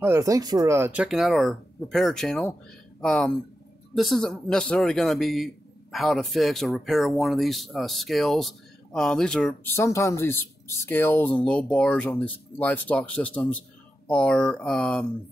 Hi there. Thanks for uh, checking out our repair channel. Um, this isn't necessarily going to be how to fix or repair one of these uh, scales. Uh, these are sometimes these scales and load bars on these livestock systems are um,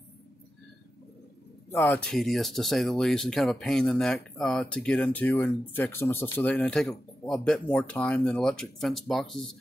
uh, tedious to say the least, and kind of a pain in the neck uh, to get into and fix them and stuff. So they, and they take a, a bit more time than electric fence boxes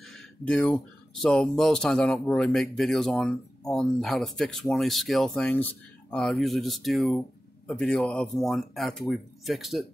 do. So most times I don't really make videos on on how to fix one of these scale things. Uh, I usually just do a video of one after we've fixed it,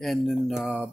and then uh,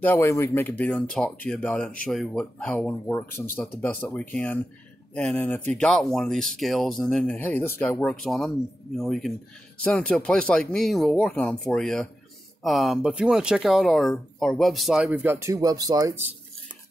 that way we can make a video and talk to you about it and show you what how one works and stuff the best that we can. And then if you got one of these scales, and then hey, this guy works on them, you know, you can send them to a place like me, and we'll work on them for you. Um, but if you want to check out our our website, we've got two websites.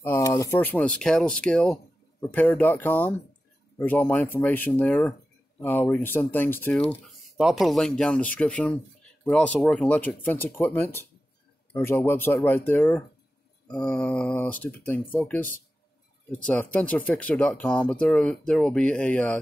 Uh, the first one is cattlescalerepair.com. There's all my information there uh, where you can send things to. But I'll put a link down in the description. We also work in electric fence equipment. There's our website right there. Uh, stupid thing, focus. It's uh, fencerfixer.com, but there there will be a uh,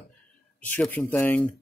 description thing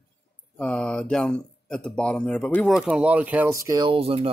uh, down at the bottom there. But we work on a lot of cattle scales and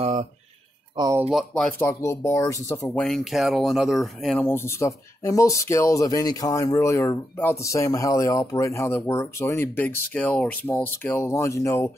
uh, uh, livestock load bars and stuff for weighing cattle and other animals and stuff. And most scales of any kind really are about the same how they operate and how they work. So any big scale or small scale, as long as you know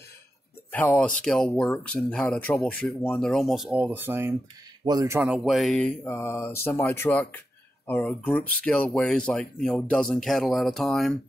how a scale works and how to troubleshoot one, they're almost all the same. Whether you're trying to weigh a semi truck or a group scale weighs like you know a dozen cattle at a time,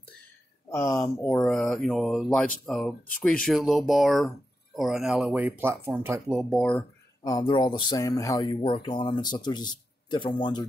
um, or a, you know a live a squeeze chute load bar or an alleyway platform type load bar um, they're all the same and how you work on them and stuff. There's just different ones are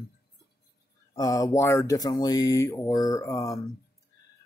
uh, wired differently or um,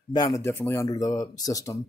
mounted differently under the system.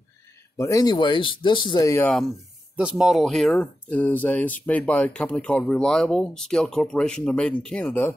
But anyways, this is a um, this model here is a it's made by a company called Reliable Scale Corporation. They're made in Canada.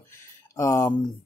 Um,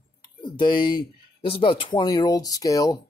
they this is about a 20 year old scale.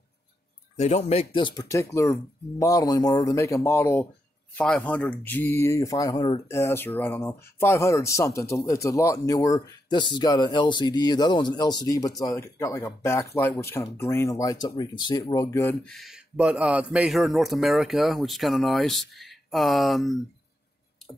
They don't make this particular model anymore. They make a model 500G, 500S, or I don't know, 500 something. It's a, it's a, lot newer. This has got an LCD. The other one's an LCD, but it's uh, got like a backlight where it's kind of green and lights up where you can see it real good. But uh, it's made here in North America, which is kind of nice. Um,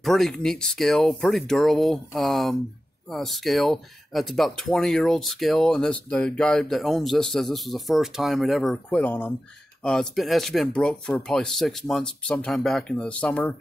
pretty neat scale, pretty durable um, uh, scale. It's about 20 year old scale, and this the guy that owns this says this was the first time it ever quit on him. Uh, it's been actually been broke for probably six months, sometime back in the summer,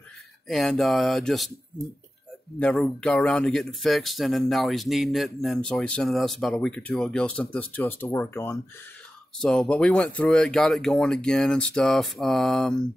and uh, just never got around to getting it fixed. And then now he's needing it, and then so he sent it us about a week or two ago. Sent this to us to work on. So, but we went through it, got it going again and stuff. Um,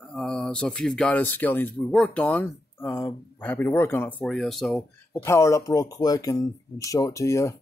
uh, so if you've got a needs we worked on, uh, we're happy to work on it for you. So we'll power it up real quick and, and show it to you.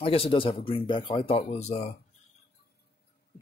I guess it does have a green backlight. I thought was uh,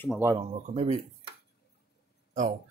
turn my light on real quick. Maybe. Oh.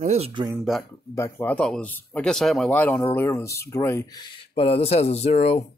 It is green back backlight. I thought it was. I guess I had my light on earlier. It was gray, but uh, this has a zero.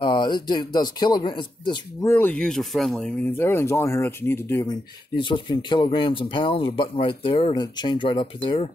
Uh, it, it, does kilograms. It's really user friendly. I mean, everything's on here that you need to do. I mean, you switch between kilograms and pounds. There's a button right there, and it changed right up to there.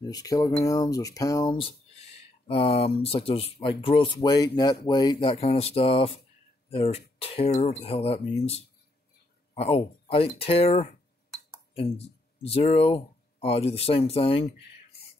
There's kilograms. There's pounds. Um, it's like there's like gross weight, net weight, that kind of stuff. There's tare. What the hell that means? Oh, I think tare and zero uh, do the same thing.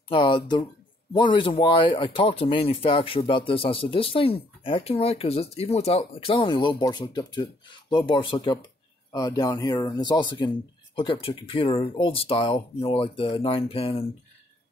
Uh, the one reason why I talked to manufacturer about this, I said this thing acting right because it's even without because I don't any load bars hooked up to it. Load bars hook up uh, down here, and this also can hook up to a computer, old style, you know, like the nine pin and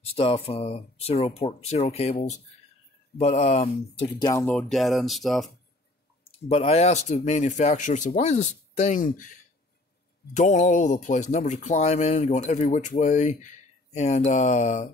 stuff, uh, serial port, serial cables. But um, to download data and stuff. But I asked the manufacturer, so why is this thing going all over the place. Numbers are climbing, going every which way, and uh,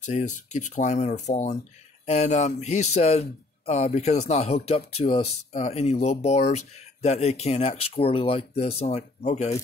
see, it keeps climbing or falling. And um, he said uh, because it's not hooked up to us uh, any load bars that it can't act squirrely like this. I'm like, okay.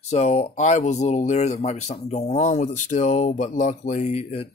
So I was a little leery there might be something going on with it still, but luckily it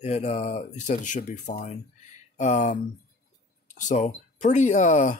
it uh, he said it should be fine. Um, so pretty uh,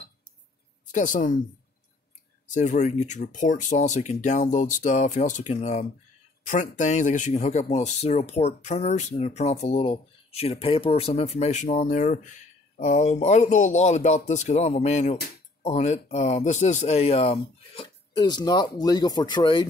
it's got some says where you can get your reports on so you can download stuff. You also can um, print things. I guess you can hook up one of those serial port printers and print off a little sheet of paper or some information on there. Um, I don't know a lot about this because I don't have a manual on it. Um, this is a um, is not legal for trade.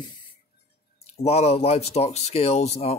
A lot of livestock scales uh,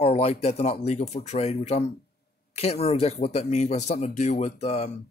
are like that. They're not legal for trade, which I'm can't remember exactly what that means, but it's something to do with um,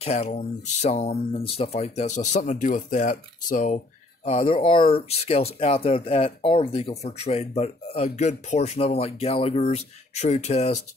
cattle and selling them and stuff like that. So something to do with that. So uh, there are scales out there that are legal for trade, but a good portion of them, like Gallagher's, Tru-Test,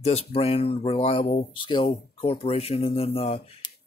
this brand, Reliable Scale Corporation, and then uh,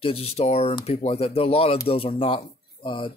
Digi-Star and people like that. A lot of those are not uh,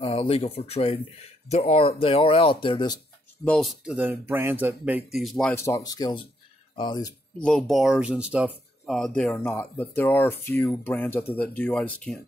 uh, legal for trade. There are they are out there. Just most of the brands that make these livestock scales, uh, these load bars and stuff, uh, they are not. But there are a few brands out there that do. I just can't.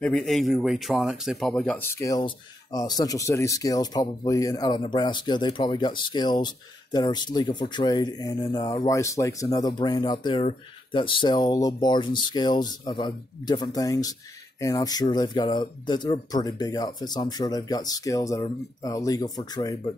Maybe Avery Weigh-Tronix, they probably got scales. Uh, Central City scales, probably in, out of Nebraska, they probably got scales that are legal for trade. And then uh, Rice Lake's another brand out there that sell little bars and scales of uh, different things. And I'm sure they've got a they're pretty big outfits. I'm sure they've got scales that are uh, legal for trade, but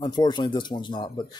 unfortunately this one's not. But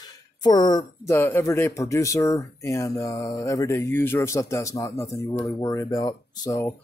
for the everyday producer and uh, everyday user of stuff, that's not nothing you really worry about. So,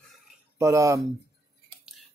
but um,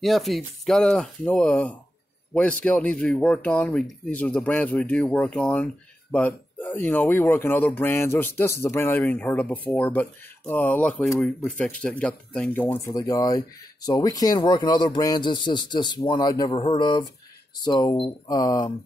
yeah, if you've got a you know a weigh scale needs to be worked on, we these are the brands we do work on. But uh, you know, we work on other brands. There's, this is a brand I've even heard of before, but uh, luckily we, we fixed it and got the thing going for the guy. So we can work on other brands. It's just this one I've never heard of. So um,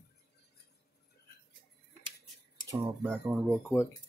turn it back on real quick.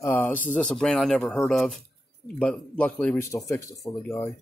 Uh, this is just a brand I never heard of, but luckily we still fixed it for the guy.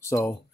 So,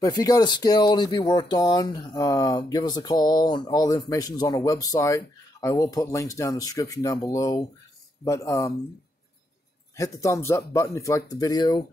but if you got a scale need to be worked on, uh, give us a call, and all the information is on the website. I will put links down in the description down below. But um, hit the thumbs up button if you like the video,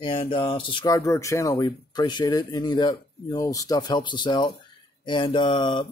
and uh, subscribe to our channel. We appreciate it. Any of that you know stuff helps us out. And uh,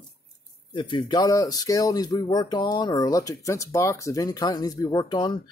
if you've got a scale that needs to be worked on, or electric fence box of any kind that needs to be worked on,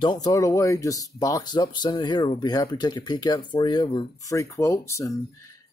don't throw it away. Just box it up, send it here. We'll be happy to take a peek at it for you. We're free quotes and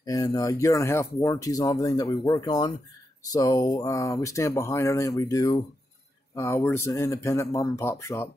and a year and a half warranties on everything that we work on. So uh, we stand behind everything that we do. Uh, we're just an independent mom and pop shop.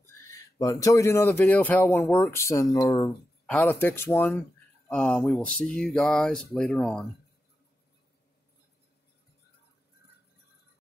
But until we do another video of how one works and or how to fix one, uh, we will see you guys later on.